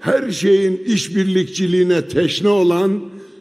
her şeyin işbirlikçiliğine teşne olan,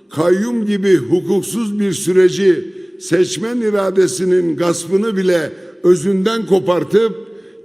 kayyum gibi hukuksuz bir süreci seçmen iradesinin gaspını bile özünden kopartıp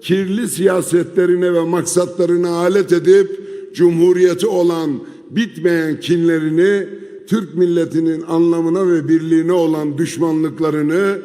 kirli siyasetlerine ve maksatlarına alet edip cumhuriyeti olan bitmeyen kinlerini Türk milletinin anlamına ve birliğine olan düşmanlıklarını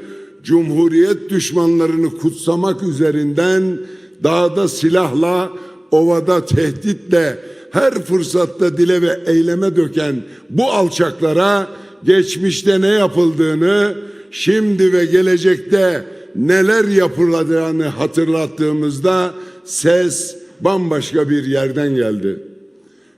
cumhuriyet düşmanlarını kutsamak üzerinden dağda silahla ovada tehditle her fırsatta dile ve eyleme döken bu alçaklara geçmişte ne yapıldığını, şimdi ve gelecekte neler yapılacağını hatırlattığımızda ses bambaşka bir yerden geldi.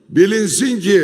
Bilinsin ki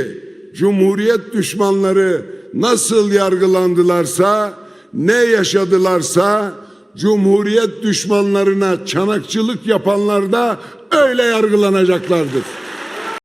Cumhuriyet düşmanları nasıl yargılandılarsa, ne yaşadılarsa Cumhuriyet düşmanlarına çanakçılık yapanlar da öyle yargılanacaklardır.